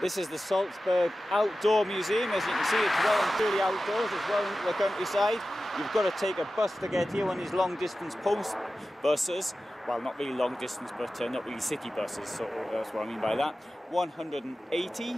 This is the Salzburg Outdoor Museum. As you can see, it's well and truly outdoors, it's well into the countryside. You've got to take a bus to get here, one of these long distance post buses. Well, not really long distance, but uh, not really city buses, so that's what I mean by that. 180,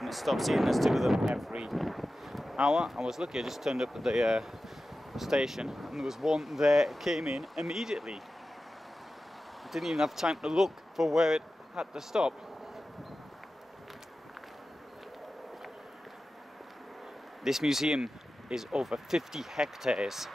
and it stops here, and there's two of them every hour. I was lucky, I just turned up at the uh, station, and there was one there, came in immediately. I didn't even have time to look for where it had to stop. This museum is over 50 hectares,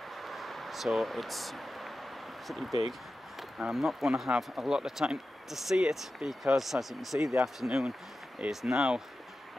so it's pretty big. And I'm not going to have a lot of time to see it because, as you can see, the afternoon is now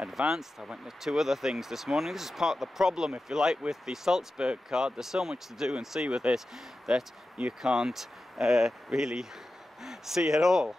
advanced. I went to two other things this morning. This is part of the problem, if you like, with the Salzburg card. There's so much to do and see with it that you can't uh, really see it all.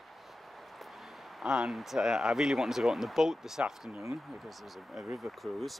And uh, I really wanted to go on the boat this afternoon because there's a, a river cruise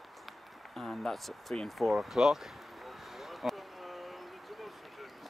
and that's at 3 and 4 o'clock.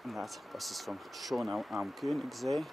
And that bus is from Schonau am Königssee,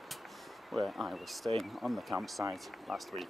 where I was staying on the campsite last week.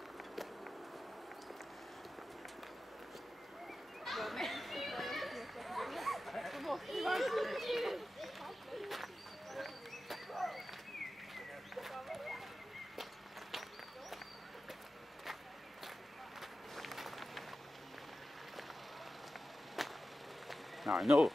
Now I know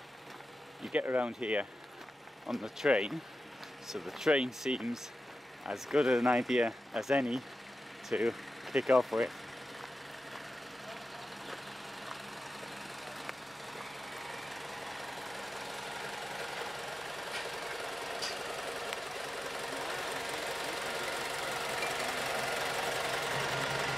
you get around here on the train, so the train seems as good an idea as any to kick off with.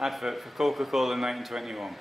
Advert for Coca-Cola in 1921.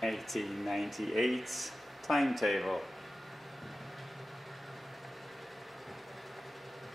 Eighteen ninety eight timetable.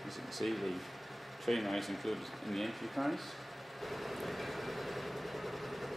As you can see the train is included in the entry price.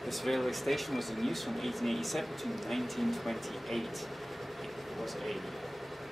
This railway station was in use from 1887 to 1928. It was a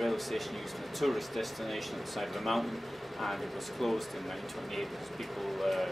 railway station used as a tourist destination on the side of a mountain and it was closed in 1928 because people uh,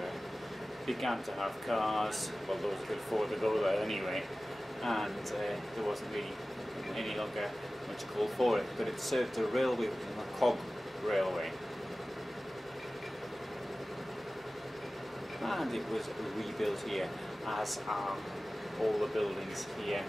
began to have cars, well those could afford to go there anyway, and uh, there wasn't really any longer much call for it, but it served a railway within a cog railway. and it was rebuilt here as are all the buildings here.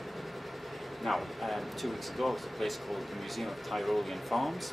Now, um, two weeks ago I was a place called the Museum of Tyrolean Farms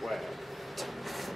where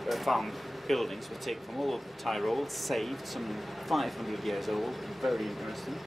uh, farm buildings were taken from all over Tyrol, saved, some 500 years old, very interesting.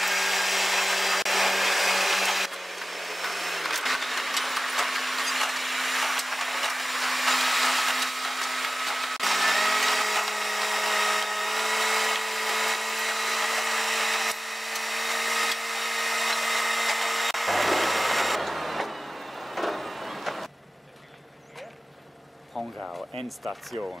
Endstation.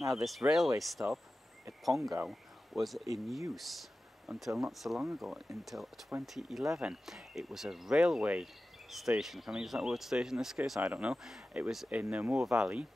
Now this railway stop at Pongau was in use until not so long ago, until 2011. It was a railway station. Can I use that word station in this case? I don't know. It was in the Moor Valley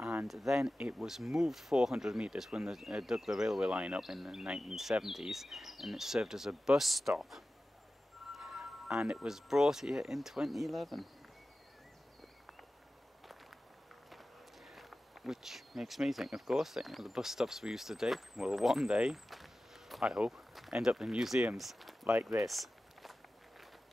and then it was moved 400 metres when they uh, dug the railway line up in the 1970s and it served as a bus stop and it was brought here in 2011 which makes me think of course that you know, the bus stops we used today will one day I hope end up in museums like this.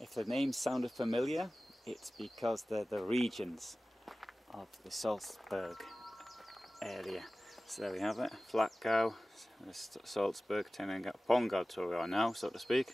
If the names sounded familiar, it's because they're the regions of the Salzburg area. So there we have it, Flachgau, Salzburg, Pongau where we are now, so to speak,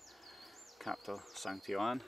capital St. Johann.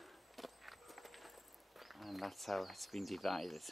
And that's how it's been divided.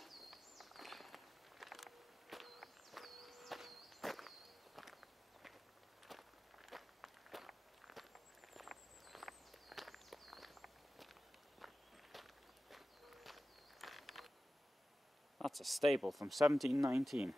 That's a stable from 1719.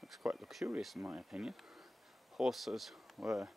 Looks quite luxurious in my opinion. Horses were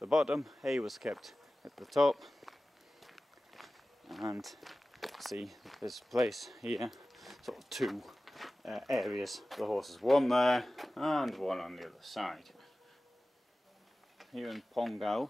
the bottom, hay was kept at the top. And see a place here, sort of two uh, areas for the horses. One there and one on the other side. Here in Pongau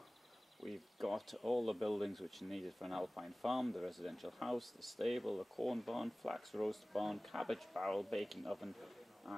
We've got all the buildings which are needed for an alpine farm, the residential house, the stable, the corn barn, flax roast barn, cabbage barrel, baking oven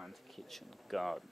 and kitchen garden.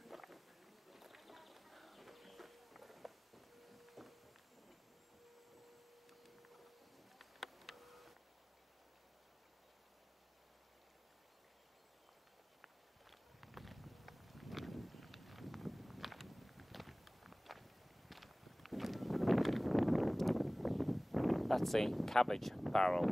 That's a cabbage barrel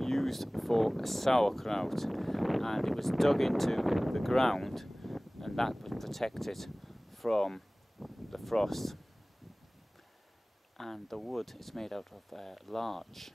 used for sauerkraut. And it was dug into the ground and that would protect it from the frost. And the wood is made out of uh, larch.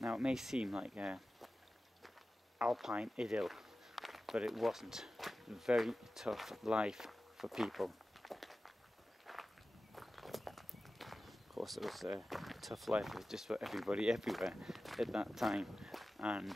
Now it may seem like uh, alpine idyll but it wasn't. Very tough life for people course, it was a tough life just for everybody everywhere at that time, and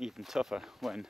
even tougher when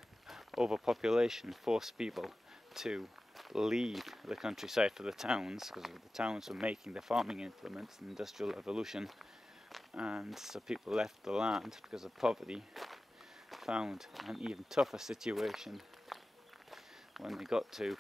overpopulation forced people to leave the countryside for the towns because the towns were making the farming implements, the industrial revolution, and so people left the land because of poverty, found an even tougher situation when they got to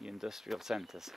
the industrial centres.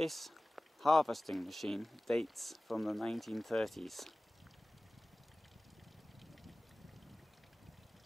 This harvesting machine dates from the 1930s.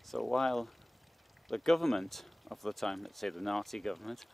So while the government of the time, let's say the Nazi government,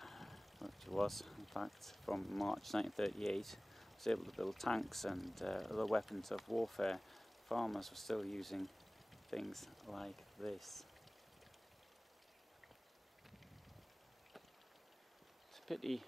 which was in fact from March 1938, was able to build tanks and uh, other weapons of warfare, farmers were still using things like this. It's a pity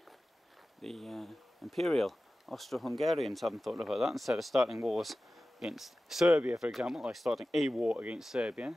the uh, imperial Austro-Hungarians hadn't thought about that instead of starting wars against Serbia for example like starting a war against Serbia.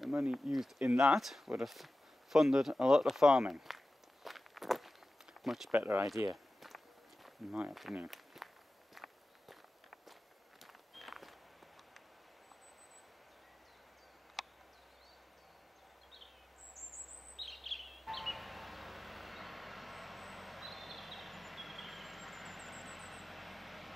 The money used in that would have funded a lot of farming. Much better idea in my opinion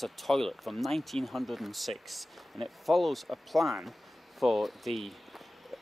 that's a toilet from 1906 and it follows a plan for the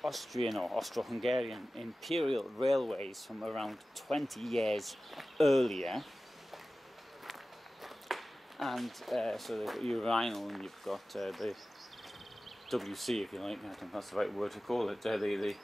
Austrian or Austro-Hungarian imperial railways from around 20 years earlier. And uh, so got urinal and you've got uh, the WC if you like, I think that's the right word to call it, uh, the, the,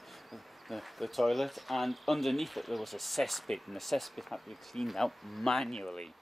the, the, toilet. And underneath it there was a cesspit and the cesspit had to be cleaned out manually.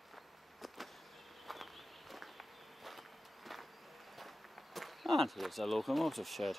Ah, and here's a locomotive shed.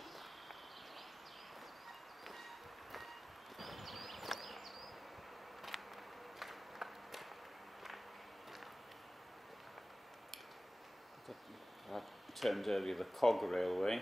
I termed earlier the cog railway.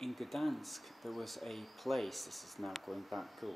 In Gdansk there was a place, this is now going back cool,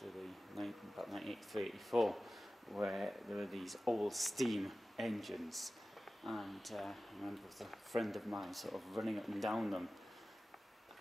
the about 1984, where there were these old steam engines and uh, I remember with a friend of mine sort of running up and down them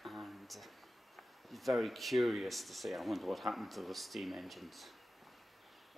and uh, very curious to see, I wonder what happened to those steam engines.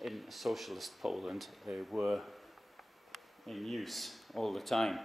In socialist Poland, they were in use all the time.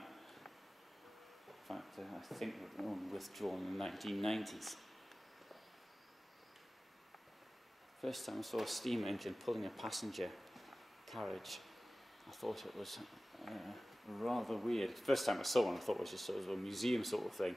In fact, uh, I think they were withdrawn in the 1990s. first time I saw a steam engine pulling a passenger carriage, I thought it was uh, rather weird. First time I saw one, I thought it was just sort of a museum sort of thing,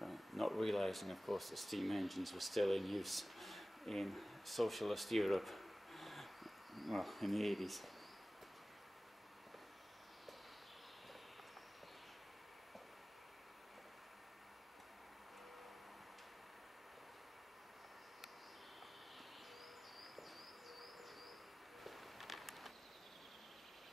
uh, not realizing, of course, that steam engines were still in use in socialist Europe, well, in the 80s.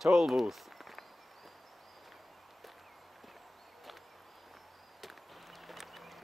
Toll booth.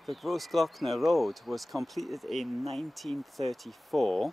The Großglockner Road was completed in 1934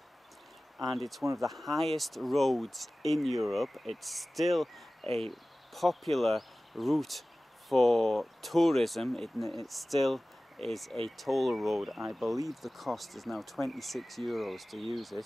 and it's one of the highest roads in Europe. It's still a popular route for tourism. It, it still is a toll road. I believe the cost is now 26 euros to use it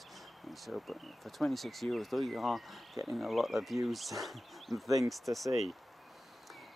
so but for 26 euros though you are getting a lot of views and things to see.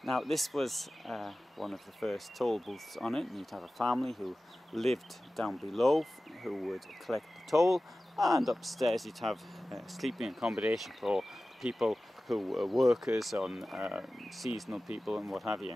Now this was uh, one of the first toll booths on it and you'd have a family who lived down below who would collect the toll and upstairs you'd have uh, sleeping accommodation for people who were workers on uh, seasonal people and what have you.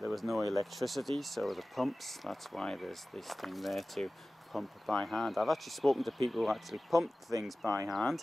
There was no electricity so the pumps, that's why there's this thing there to pump by hand. I've actually spoken to people who actually pump things by hand,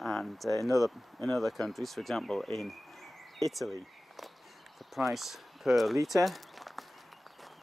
and uh, in other in other countries, for example, in Italy, the price per litre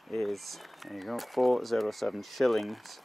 is there you go 407 shillings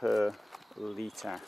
per litre,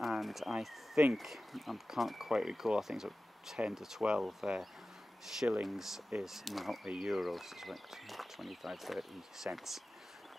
and I think I can't quite recall. I think it's 10 to 12 uh, shillings is now a euro, so it's about 25 30 cents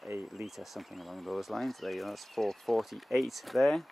a litre, something along those lines. There you go, that's 448 there.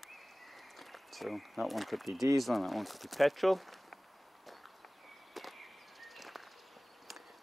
So that one could be diesel and that one could be petrol.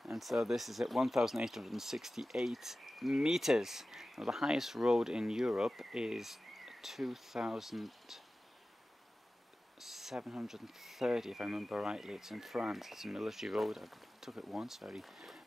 And so this is at 1,868 meters. Now the highest road in Europe is 2,730 if I remember rightly. It's in France, it's a military road. I took it once, very,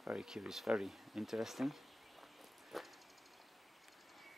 very curious, very interesting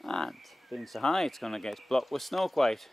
and being so high it's going to get blocked with snow quite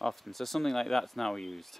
often. So something like that's now used.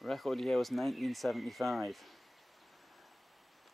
Record year was 1975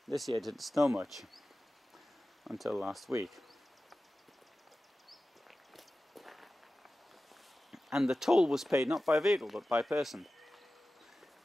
this year didn't snow much until last week. And the toll was paid not by vehicle but by person.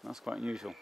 That's quite unusual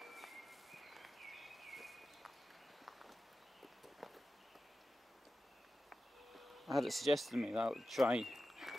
Had it suggested to me that I would try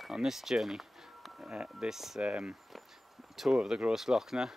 on this journey, uh, this um, tour of the Grossglockner,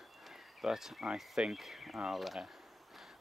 but I think I'll uh,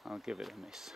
I'll give it a miss.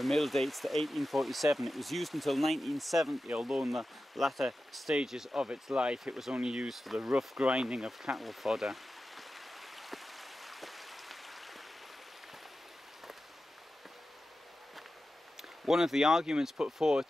The mill dates to 1847. It was used until 1970, although in the latter stages of its life it was only used for the rough grinding of cattle fodder. One of the arguments put forward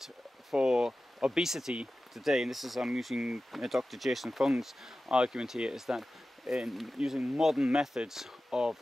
for obesity today, and this is I'm using uh, Dr. Jason Fung's argument here, is that in using modern methods of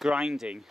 grinding,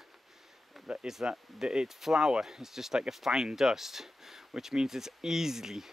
is that the it, flour is just like a fine dust, which means it's easily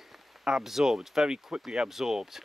absorbed, very quickly absorbed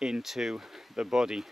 into the body.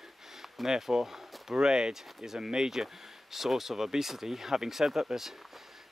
And therefore, bread is a major source of obesity. Having said that, there's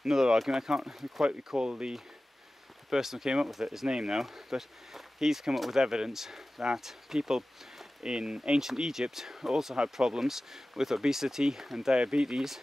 another argument. I can't quite recall the, the person who came up with it, his name now, but he's come up with evidence that people in ancient Egypt also had problems with obesity and diabetes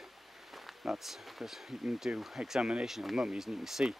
that's because you can do examination of mummies and you can see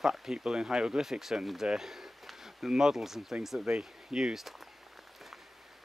fat people in hieroglyphics and uh, models and things that they used.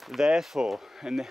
Therefore, and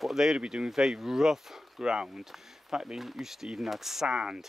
what they would be doing very rough ground. In fact, they used to even add sand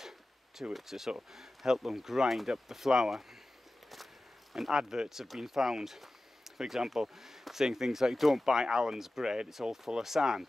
to it to sort of help them grind up the flour. And adverts have been found, for example, saying things like, don't buy Allen's bread, it's all full of sand.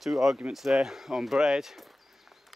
Two arguments there on bread,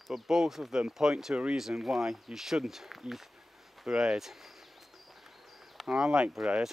but both of them point to a reason why you shouldn't eat bread. I like bread,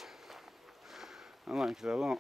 I like it a lot.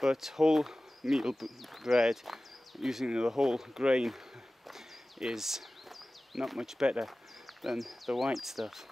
But whole meal bread using the whole grain is not much better than the white stuff.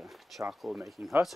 a charcoal making hut.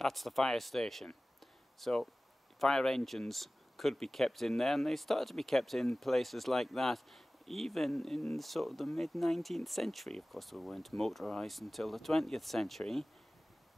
That's the fire station. So fire engines could be kept in there and they started to be kept in places like that even in sort of the mid 19th century. Of course, we weren't motorised until the 20th century.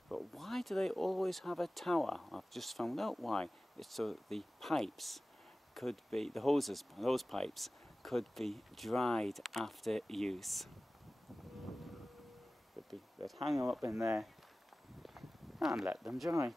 But why do they always have a tower? I've just found out why. It's so the pipes could be, the hoses, those pipes, could be dried after use. Be, they'd hang them up in there and let them dry.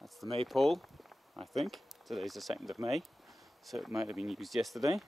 That's the maypole, I think. Today's the 2nd of May, so it might have been used yesterday.